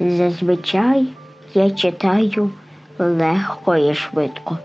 Зазвичай я читаю легко і швидко,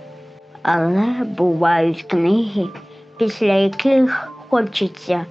але бувають книги, після яких хочеться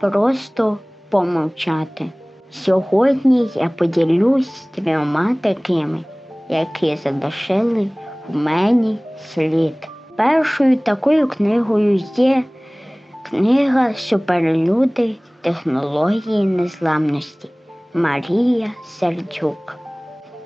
просто помовчати. Сьогодні я поділюсь трьома такими, які залишили в мені слід. Першою такою книгою є книга Суперлюди технології незламності Марія Сердюк.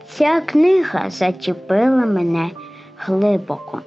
Ця книга зачепила мене глибоко.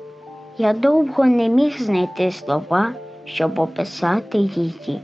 Я довго не міг знайти слова, щоб описати її.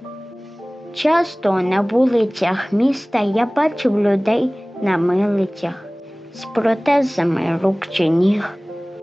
Часто на вулицях міста я бачив людей на милицях з протезами рук чи ніг,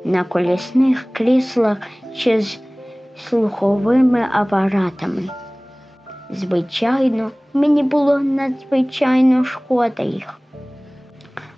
на колісних кріслах чи з слуховими апаратами. Звичайно, мені було надзвичайно шкода їх,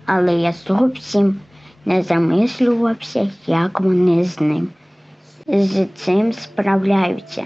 але я зовсім не замислювався, як вони з ним з цим справляються.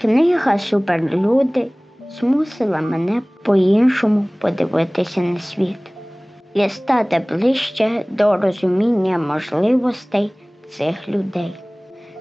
Книга Суперлюди змусила мене по-іншому подивитися на світ і стати ближче до розуміння можливостей цих людей.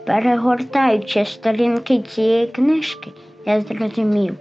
Перегортаючи сторінки цієї книжки, я зрозумів,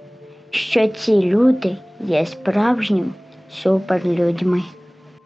що ці люди є справжніми суперлюдьми.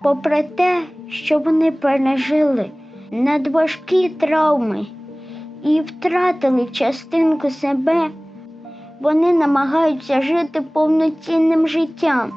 Попри те, що вони пережили надважкі травми і втратили частинку себе, вони намагаються жити повноцінним життям.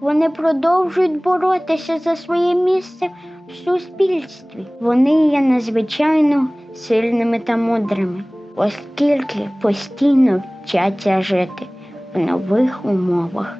Вони продовжують боротися за своє місце в суспільстві. Вони є надзвичайно сильними та мудрими, оскільки постійно вчаться жити в нових умовах.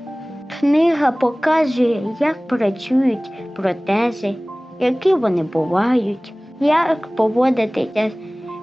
Книга показує, як працюють протези, які вони бувають, як поводитися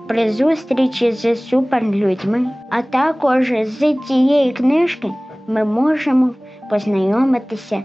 при зустрічі з суперлюдьми, а також з цієї книжки ми можемо познайомитися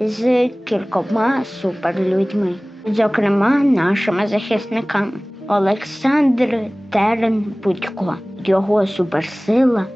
з кількома суперлюдьми, зокрема нашими захисниками. Олександр Терен Будько, його суперсила,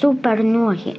суперноги.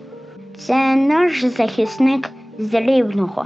Це наш захисник з Рівного,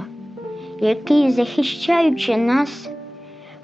який, захищаючи нас,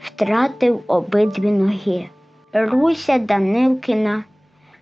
втратив обидві ноги. Руся Данилкіна,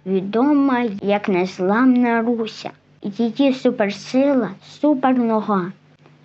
відома як незламна Руся. Її суперсила супернога,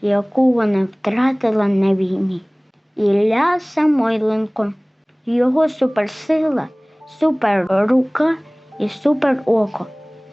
яку вона втратила на війні. Ілля Самойленко, його суперсила, суперрука і супероко.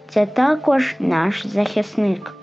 Це також наш захисник.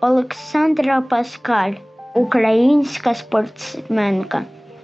Олександра Паскаль, українська спортсменка,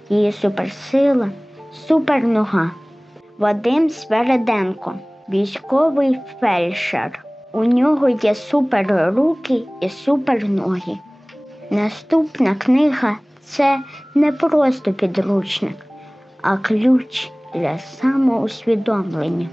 її суперсила, супернога. Вадим Свереденко, військовий фельдшер. У нього є суперруки і суперноги. Наступна книга це не просто підручник, а ключ для самоусвідомлення.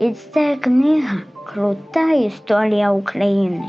І це книга Крута історія України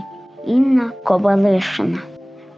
Інна Ковалишина.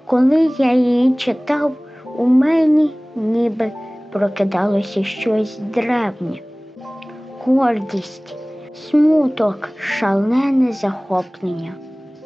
Коли я її читав, у мені ніби прокидалося щось древнє, гордість, смуток, шалене захоплення,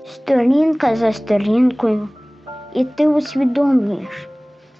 сторінка за сторінкою, і ти усвідомлюєш,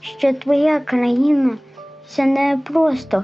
що твоя країна це не просто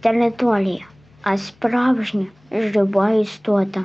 територія, а справжня жива істота,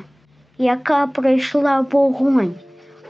яка пройшла вогонь,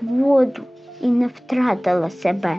воду і не втратила себе.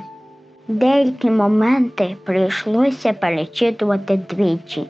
Деякі моменти прийшлося перечитувати двічі,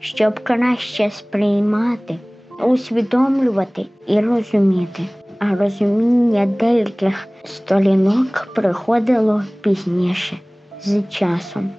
щоб краще сприймати, усвідомлювати і розуміти. А розуміння деяких сторінок приходило пізніше з часом.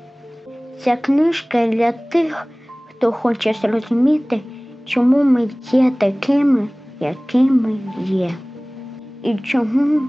Ця книжка для тих, хто хоче зрозуміти, чому ми є такими, якими є, і чому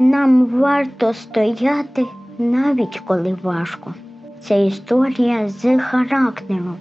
нам варто стояти навіть коли важко. Це історія з характером,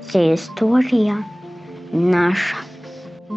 це історія наша.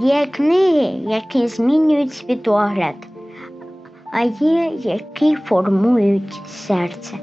Є книги, які змінюють світогляд, а є, які формують серце.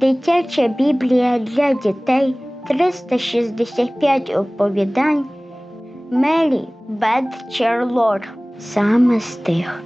Дитяча Біблія для дітей 365 оповідань Мелі Бет Черлор. Саме з тих.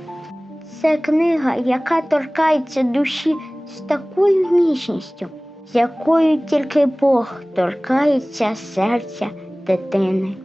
Це книга, яка торкається душі з такою ніжністю, з якою тільки Бог торкається серця дитини.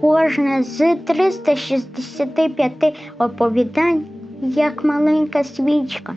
Кожне з 365 оповідань, як маленька свічка,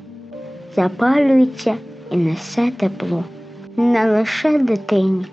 запалюється і несе тепло не лише дитині,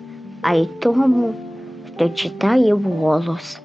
а й тому, хто читає вголос.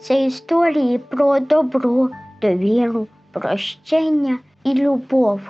Це історії про добро, довіру, прощення і любов,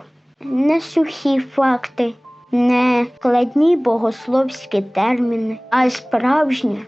не сухі факти, не складні богословські терміни, а справжнє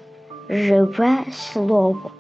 живе слово,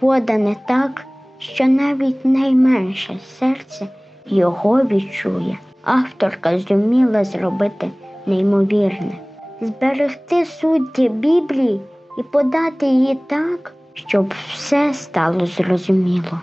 подане так, що навіть найменше серце його відчує. Авторка зуміла зробити неймовірне, зберегти суть Біблії і подати її так, щоб все стало зрозуміло.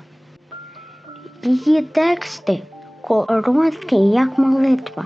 Її тексти короткі, як молитва,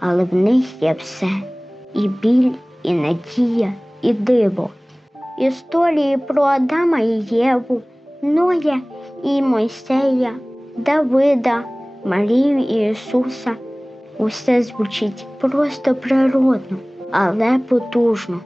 але в них є все і біль, і надія, і диво. Історії про Адама і Єву, Ноя і Мойсея, Давида, Марію і Ісуса. Усе звучить просто природно, але потужно.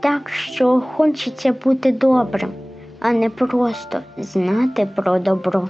Так що хочеться бути добрим, а не просто знати про добро.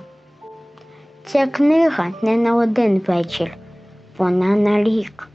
Ця книга не на один вечір, вона на рік,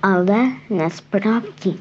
але насправді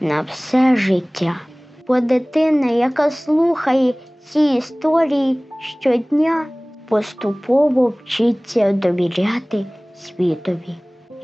на все життя. Бо дитина, яка слухає ці історії щодня, поступово вчиться довіряти світові,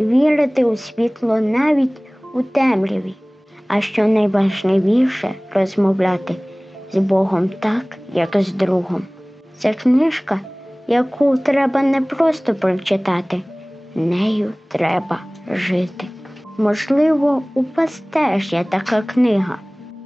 вірити у світло навіть у темряві. А що найважливіше розмовляти з Богом так, як з другом. Це книжка, яку треба не просто прочитати, нею треба жити. Можливо, у вас теж є така книга.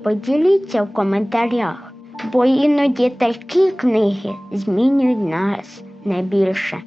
Поділіться в коментарях, бо іноді такі книги змінюють нас не більше.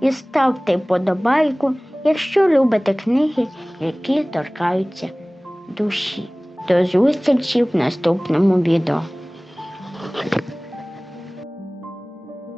І ставте подобайку, якщо любите книги, які торкаються душі. До зустрічі в наступному відео.